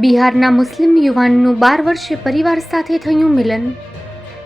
બિહારના મુસ્લિમ યુવાનનું બાર વર્ષે પરિવાર સાથે થયું મિલન.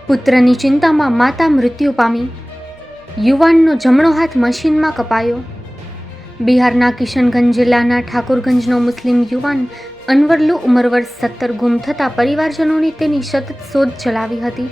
પુત્રની ચિંતામાં માતા મૃત્યુ પામી. યુવાનનો જમણો હાથ મશીનમાં કપાયો. બિહારના કિશનગંજ જિલ્લાના ઠાકુરગંજનો મુસ્લિમ યુવાન અનવરલુ ઉંમર વર્ષ સત્તર ગુમ થતાં પરિવારજનોને તેની સતત શોધ ચલાવી હતી.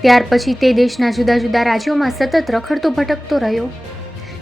ત્યાર પછી તે દેશના જુદા જુદા રાજ્યોમાં સતત રખડતો ભટકતો રહ્યો.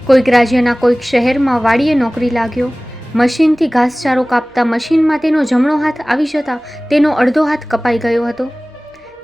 કોઈક રાજ્યના કોઈક શહેરમાં વાડીએ નોકરી લાગ્યો. મશીનથી ઘાસચારો કાપતા મશીનમાં તેનો જમણો હાથ આવી જતાં તેનો અડધો હાથ કપાઈ ગયો હતો.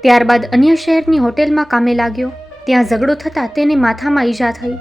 ત્યારબાદ અન્ય શહેરની હોટેલમાં કામે લાગ્યો. ત્યાં ઝઘડો થતાં તેને માથામાં ઈજા થઈ.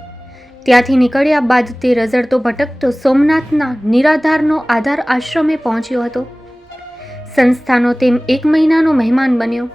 ત્યાંથી નીકળ્યા બાદ તે રઝળતો ભટકતો સોમનાથના નિરાધારનો આધાર આશ્રમે પહોંચ્યો હતો. સંસ્થાનો તેમ એક મહિનાનો મહેમાન બન્યો.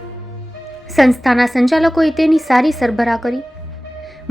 સંસ્થાના સંચાલકોએ તેની સારી સરભરા કરી.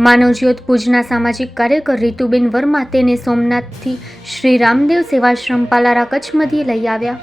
માનવજ્યોત પૂજના સામાજિક કાર્યકર રીતુબેન વર્મા તેને સોમનાથથી શ્રી રામદેવ સેવાશ્રમ પાલારા કચ્છ મધ્યે લઈ આવ્યા.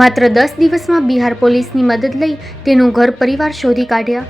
માત્ર દસ દિવસમાં બિહાર પોલીસની મદદ લઈ તેનું ઘર પરિવાર શોધી કાઢ્યા.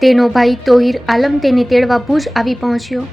તેનો ભાઈ તોહિર આલમ તેને તેડવા ભુજ આવી પહોંચ્યો.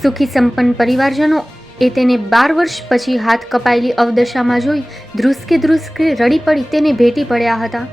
સુખી સંપન્ન પરિવારજનો એ તેને બાર વર્ષ પછી હાથ કપાયેલી અવદશામાં જોઈ ધ્રુસકે ધ્રુસકે રડી પડી તેને ભેટી પડ્યા હતા.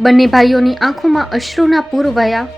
બંને ભાઈઓની આંખોમાં અશ્રુના પૂર વયા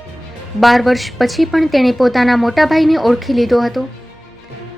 બાર વર્ષ પછી પણ તેણે પોતાના મોટા ભાઈને ઓળખી લીધો હતો.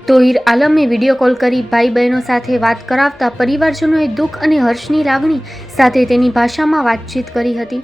તોહિર આલમે વીડિયો કોલ કરી ભાઈ બહેનો સાથે વાત કરાવતા પરિવારજનોએ દુઃખ અને હર્ષની લાગણી સાથે તેની ભાષામાં વાતચીત કરી હતી.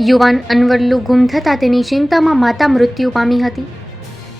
યુવાન અનવરલુ ગુમ થતાં તેની ચિંતામાં માતા મૃત્યુ પામી હતી.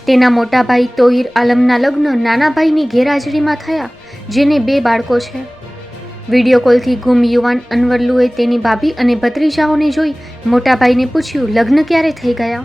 તેના મોટા ભાઈ તોહિર આલમના લગ્ન નાના ભાઈની ગેરહાજરીમાં થયા, જેને બે બાળકો છે. વીડિયો કોલથી ગુમ યુવાન અનવરલુએ તેની ભાભી અને ભત્રીજાઓને જોઈ મોટા ભાઈને પૂછ્યું, લગ્ન ક્યારે થઈ ગયા?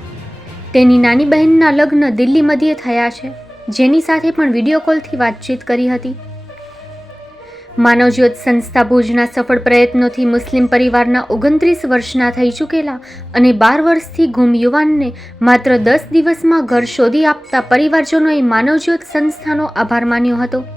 તેની નાની બહેનના લગ્ન દિલ્હી મધ્યે થયા છે. જેની સાથે પણ વીડિયો કોલથી વાતચીત કરી હતી. માનવજ્યોત સંસ્થા ભુજના સફળ પ્રયત્નોથી મુસ્લિમ પરિવારના ઓગણત્રીસ વર્ષના થઈ ચૂકેલા અને બાર વર્ષથી ગુમ યુવાનને માત્ર દસ દિવસમાં ઘર શોધી આપતા પરિવારજનોએ માનવજ્યોત સંસ્થાનો આભાર માન્યો હતો.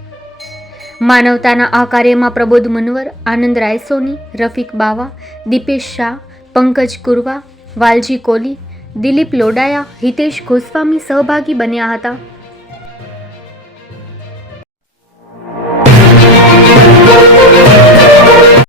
માનવતાના આ કાર્યમાં પ્રબોધ મુનવર, આનંદ રાયસોની, રફીક બાવા, દીપેશ શાહ, પંકજ કુરવા, વાલજી કોલી, દિલીપ લોડાયા, હિતેશ ગોસ્વામી સહભાગી બન્યા હતા.